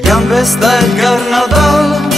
festa el carnaval,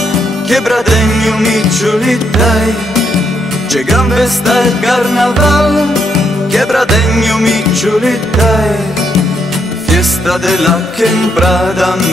quebradeño mi chulitay. Llegan festa el carnaval, quebradeño mi chulitay. Fiesta de la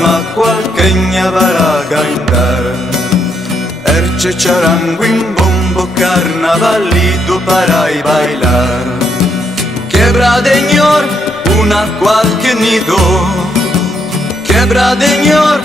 ma qualqueña baraga indar. Erce charanguin bombo carnavalito para y bailar. Quebradeñor, una qualche nido Quebradeñor,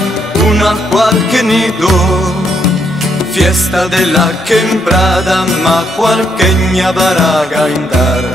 una qualche nido. Fiesta de la quebrada, ma qualqueña baraga indar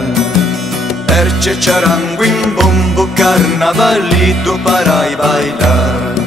Erce charanguin bombo carnavalito para y bailar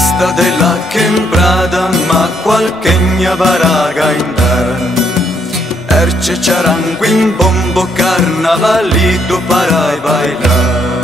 Fiesta de la quebrada, ma qualqueña baraga indar Erce charanguin bombo carnavalito para bailar